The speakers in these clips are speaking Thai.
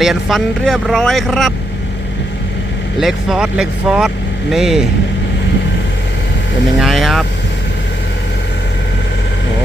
เปลี่ยนฟันเรียบร้อยครับ เล็กฟอร์ดเล็กฟอร์ดนี่ เป็นยังไงครับ โอ้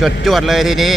จดจวดเลยทีนี้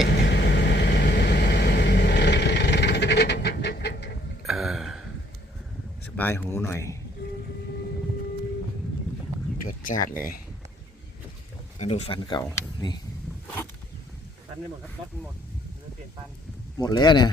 เออสบายหูหน่อย จดจ้าดเลยมาดูฟันเก่า นี่ปันไม่หมดครับรถหมด หมดแล้วเนี่ย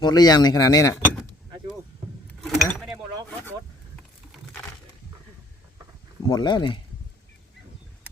หมดหรือยังในขนาดนี้น่ะอาจูฮะไม่ได้หมดรถรถรถหมดแล้วนี่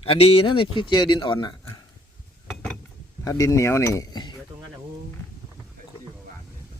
อะดีนะในที่เจอดินอ่อนอะ ถ้าดินเหนียวนี่เดี๋ยวตรงนั้นนะโอ้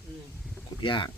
อืมขุดยาก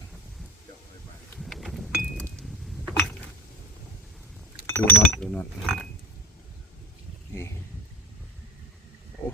ดูน็อตดูน็อตนี่โอ้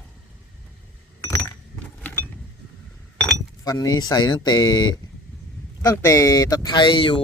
ฟันนี้ใส่ตั้งแต่ตั้งแต่ตะไทยอยู่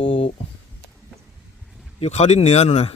อยู่เขาดินเหนือนู่นนะ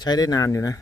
ใช้ได้นานอยู่นะ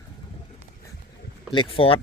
เหล็กฟอร์ด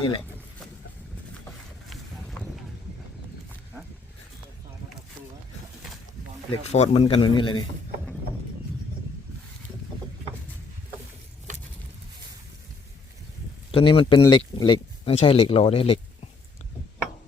นี่แหละเหล็กฟอร์ดเหมือนกันแบบนี้เลยนี่ตัวนี้มันเป็นเหล็กเหล็กไม่ใช่เหล็กโลได้เหล็ก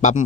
ปั๊ม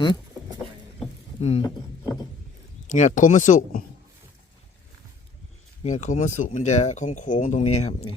หืมอืมเหงือกโคมัสุเหงือกโคมัสุมันจะโค้งๆตรงนี้ครับนี่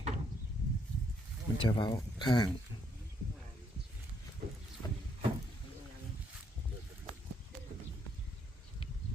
มันจะเว้าข้าง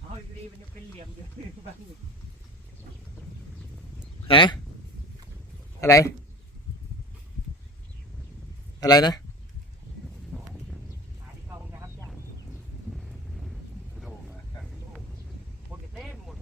เอาอีกทีมันยังเป็นเหลี่ยมอยู่บ้านอยู่ฮะ อะไร อะไรนะหาที่เข้าคงจะครับยากคนจะเต็มหมด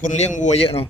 คนเลี้ยงวัวเยอะเนาะ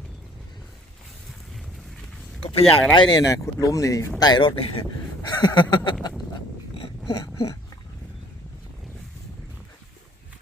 ก็ไปอยากไรเนี่ยนะขุดหลุมนี่ไต่รถนี่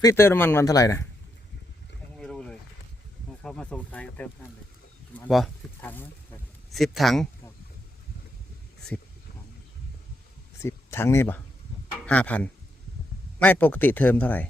พี่เติมน้ำมันวันเท่าไหร่นะยังไม่รู้เลยมันเข้ามาส่งไทยก็เติมนั่นเลยประมาณ บ่ สิบถังนะแบบสิบถังครับสิบถังสิบถังนี่ป่ะห้าพันไม่ปกติเทอมเท่าไหร่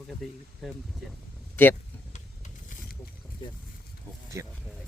ปกติเติมเจ็ดเจ็ดหกกับเจ็ดหกเจ็ด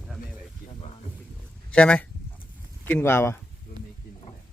ถ้าไม่ไหวกินประมาณใช่ไหมกินกว่าวะรุ่นนี้กินอยู่แล้ว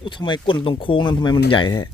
อู้ทำไมก้นตรงโค้งนั้นทำไมมันใหญ่แท้อู้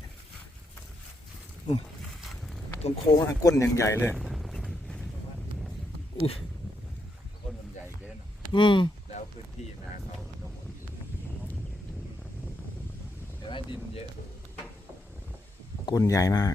ตรงโค้งนั้นก้นยังใหญ่เลยต้นมันใหญ่เกินอืมแล้วพื้นที่นาเขามันก็หมดดินเห็นไหมดินเยอะก้นใหญ่มาก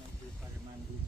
มันคือปริมาณดิน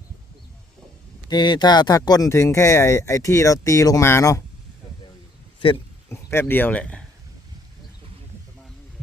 นี่ถ้าถ้าก้นถึงแค่ไอ้ไอ้ที่เราตีลงมาเนาะเร็วอยู่เสร็จแป๊บเดียวแหละประมาณนี้เลย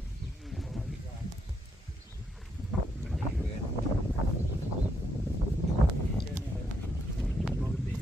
มันใหญ่เกินปกติ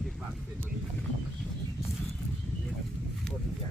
ที่ฝังเสร็จพอดีนี่มันต้นใหญ่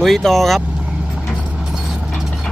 ลุยต่อครับ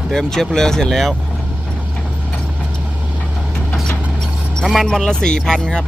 เดิมเชื้อเพลิงเสร็จแล้ว น้ำมันวันละสี่พันครับ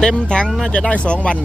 เต็มถังน่าจะได้สองวัน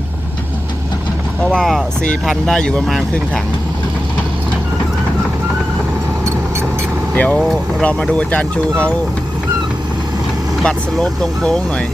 เพราะว่าสี่พันได้อยู่ประมาณครึ่งถัง เดี๋ยวเรามาดูอาจารย์ชูเขาปัดสโลปตรงโค้งหน่อย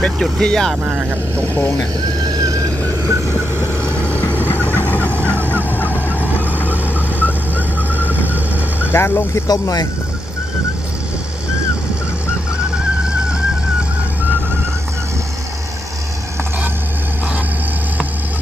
เป็นจุดที่ยากมากครับ ตรงโค้งเนี่ย จานลงขี้ต้มหน่อย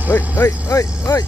เฮ้ยเฮ้ยเฮ้ยเฮ้ย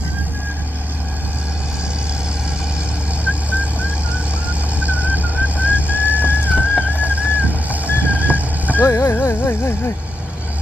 เฮ้ยเฮ้ยเฮ้ยเฮ้ยเฮ้ยเฮ้ย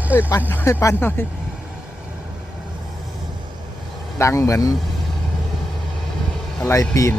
เฮ้ยปั่นหน่อยปั่นหน่อย ดังเหมือน อะไรปีน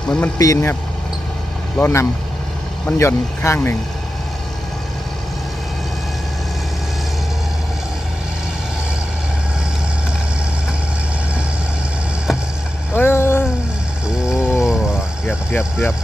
เหมือนมันปีนครับล้อนำมันหย่อนข้างหนึ่งเออโอ้เกือบเกือบเกือบ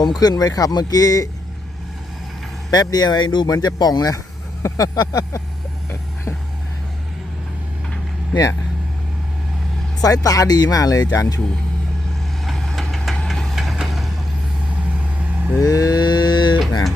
ผมขึ้นไปขับเมื่อกี้ แป๊บเดียวเองดูเหมือนจะป่องแล้ว เนี่ย สายตาดีมากเลยจารย์ชูเออนะ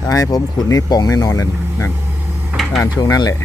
ถ้าให้ผมขุดนี่ป่องแน่นอนเลยนั่นอ่านช่วงนั้นแหละ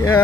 เย้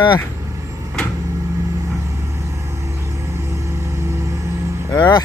เออ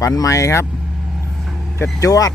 ฟันใหม่ครับกระจวด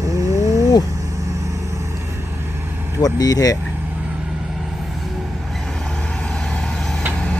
โอ้จวดดีเทะ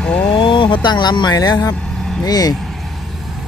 โอ้เขาตั้งลำใหม่แล้วครับ นี่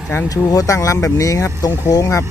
จานชูเขาตั้งลำแบบนี้ครับ ตรงโค้งครับ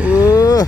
เออ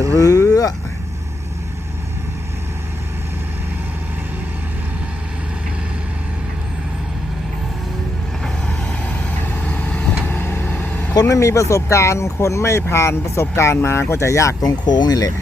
จะเรือคนไม่มีประสบการณ์ คนไม่ผ่านประสบการณ์มาก็จะยากตรงโค้งนี่แหละ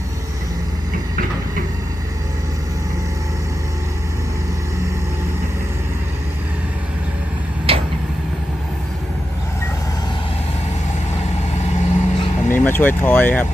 อันนี้มาช่วยทอยครับ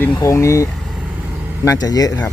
ดินโค้งนี้น่าจะเยอะครับ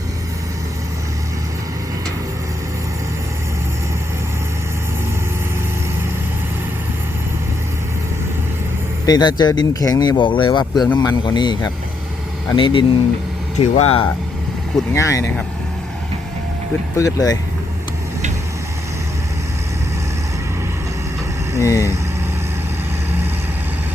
นี่ถ้าเจอดินแข็งนี่บอกเลยว่าเปลืองน้ำมันกว่านี้ครับ อันนี้ดินถือว่าขุดง่ายนะครับปืดๆเลย นี่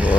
โอ้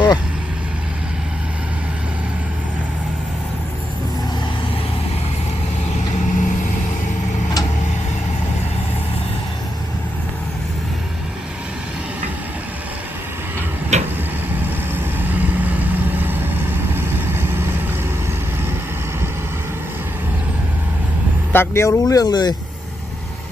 ตักเดียวรู้เรื่องเลย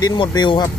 ดินหมดเร็วครับ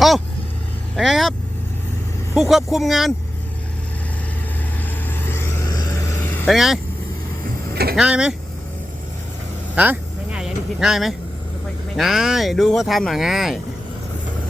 โอ้ยังไงครับ ผู้ควบคุมงาน เป็นไง ง่ายไหมฮะไม่ง่ายอย่างที่คิดง่ายไหมไม่ค่อยไม่ง่าย ดูเขาทำอะง่าย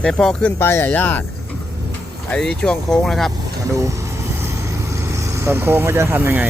แต่พอขึ้นไปอะยาก ไอ้ช่วงโค้งนะครับ มาดู ตอนโค้งเขาจะทำยังไง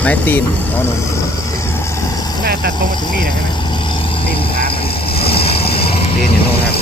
ไม้ตีนอ๋อหนุ่มน่าตัดตรงมาถึงนี่นะใช่ไหมดินขามันตีนอยู่โน่นครับ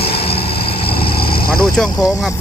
มาดูช่วงโค้งครับ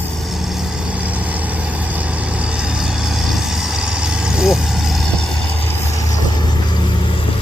โอ้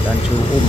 ดันชูอุ้ม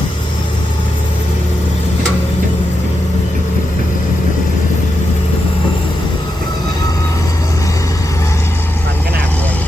มันก็น่ากลัวอยู่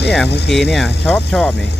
เนี่ยเมื่อ กี้เนี่ย ชอบชอบนี่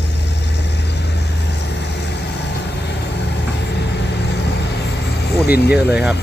อู้ดินเยอะเลยครับ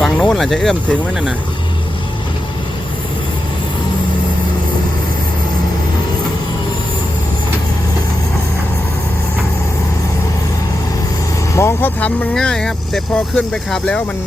ฝั่ งโน้นล่ะจะเอื้อมถึงไหมนั่นนะมองเขาทำมันง่ายครับ แต่พอขึ้นไปขับแล้วมัน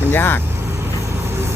มันยาก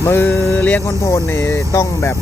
มือเลี้ยงคอนโทรลนี่ต้องแบบ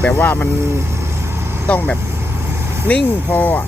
แบบว่ามันต้องแบบนิ่งพออะ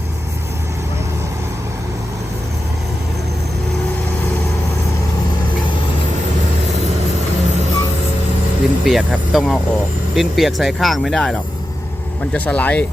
ดินเปียกครับ ต้องเอาออก ดินเปียกใส่ข้างไม่ได้หรอก มันจะสไลด์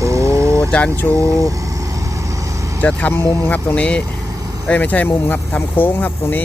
ดูจานชู จะทำมุมครับตรงนี้ เอ้ยไม่ใช่มุมครับทำโค้งครับตรงนี้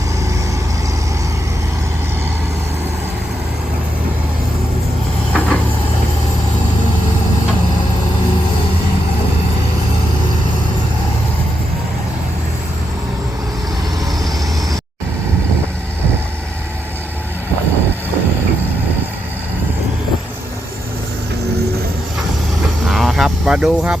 มาดูครับ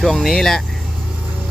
ช่วงนี้แหละ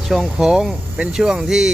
ช่วงโค้งเป็นช่วงที่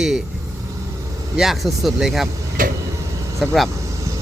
ยากสุดๆเลยครับสำหรับ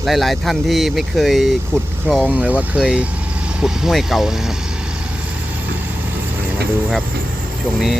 หลายๆท่านที่ไม่เคยขุดคลองหรือว่าเคยขุดห้วยเก่านะครับมาดูครับ ช่วงนี้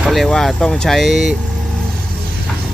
เขาเรียกว่าต้องใช้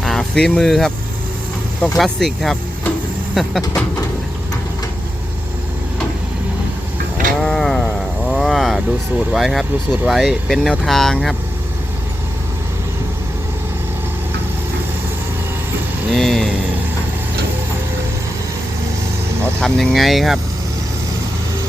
อาฝีมือครับ ต้องคลาสสิกครับ อ่าอ๋อ ดูสูตรไว้ครับ ดูสูตรไว้เป็นแนวทางครับ นี่เขาทำยังไงครับ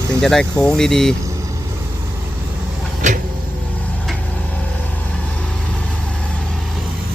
ถึงจะได้โค้งดีๆ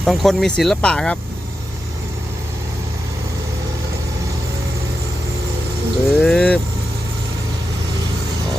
ต้องคนมีศิลปะครับปึ๊บ อ๋อ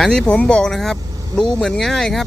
อย่างที่ผมบอกนะครับ ดูเหมือนง่ายครับ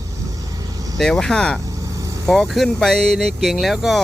แต่ว่าพอขึ้นไปในเก่งแล้วก็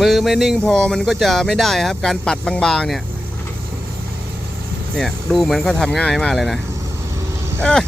มือไม่นิ่งพอมันก็จะไม่ได้ครับ การปัดบางๆเนี่ย เนี่ยดูเหมือนเขาทำง่ายมากเลยนะเอ้อ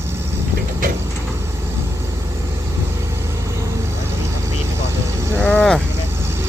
ทำตีนไปก่อนเลยเออ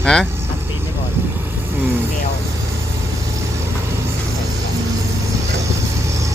ฮะ ทำตีนไปก่อน อืม แนว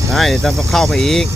ได้เดี๋ยวต้องเข้ามาอีก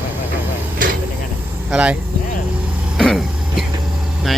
ไว้ไว้ไว้ไว้เป็นยังไงน่ะอะไรเออไหน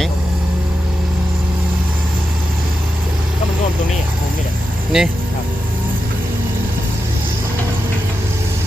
ก็มันรวมตรงนี้มุมนี่แหละนี่ครับ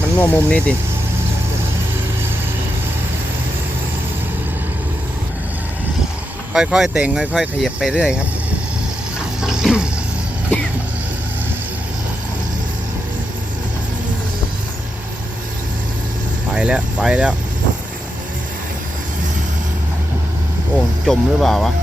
มันน่วมุมนี้ดิค่อยๆ แต่งค่อย ๆ ขยับไปเรื่อยครับ แล้ว ไปแล้ว โอ้ จมหรือเปล่าวะ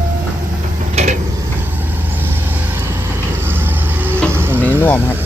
ตรงนี้น่วมครับ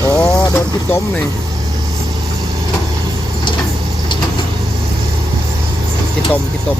โอ้ โดนที่ต้มนี่ที่ต้มที่ต้ม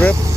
รึบ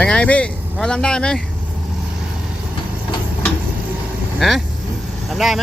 เป็นไงพี่พอทำได้ไหมฮะทำได้ไหม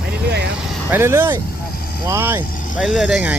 ไปเรื่อยๆครับ ไปเรื่อยๆวายไปเรื่อยได้ไง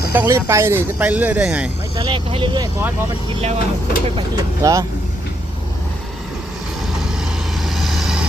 มันต้องรีบไปดิจะไปเรื่อยได้ไงไปตอนแรกก็ให้เรื่อยๆก่อนพอมันกินแล้วอะค่อยไปเลยเหรอ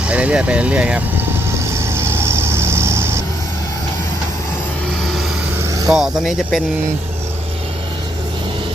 ไปเรื่อยๆไปเรื่อยๆครับ ก็ตอนนี้จะเป็น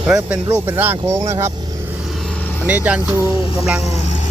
เริ่มเป็นรูปเป็นร่างโค้งนะครับ อันนี้จันชูกำลัง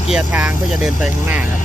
เกียร์ทางเพื่อจะเดินไปข้างหน้าครับ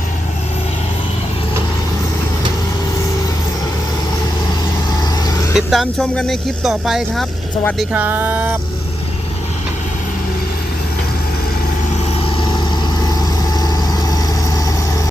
ติดตามชมกันในคลิปต่อไปครับ สวัสดีครับ